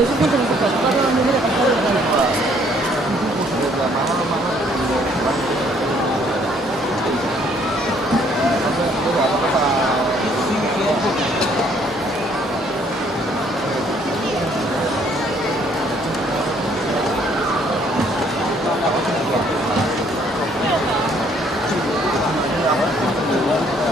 근데 첫 번째 무섭다.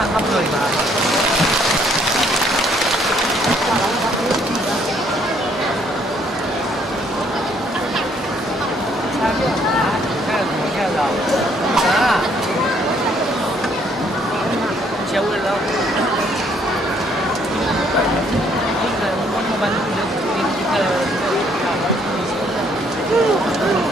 ra năm người mà Hãy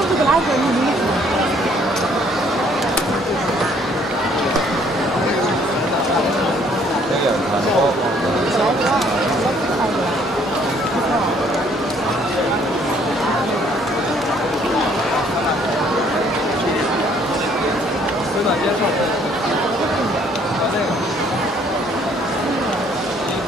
subscribe cho kênh Ghiền Mì Gõ Để không bỏ lỡ những video hấp dẫn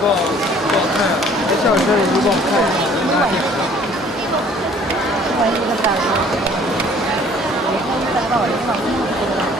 不好看，这小不好看。你这大哥，你？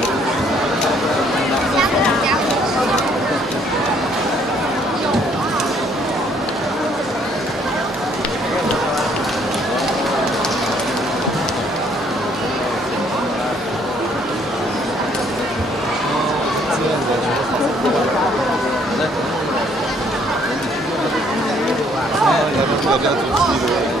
が出。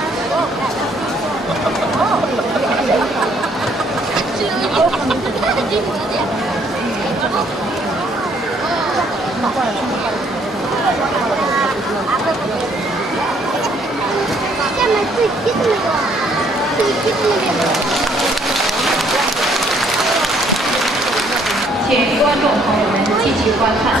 请观众朋友们继续观看，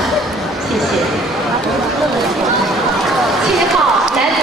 谢谢。七号来自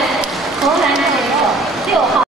荷兰